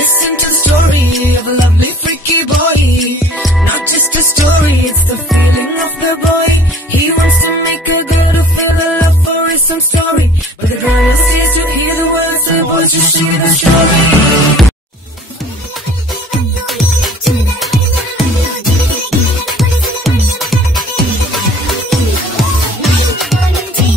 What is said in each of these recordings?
Listen to the story of a lovely freaky boy. Not just a story, it's the feeling of the boy.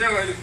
Então, ele...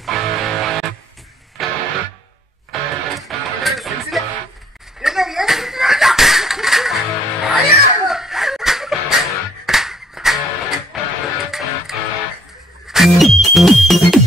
Thank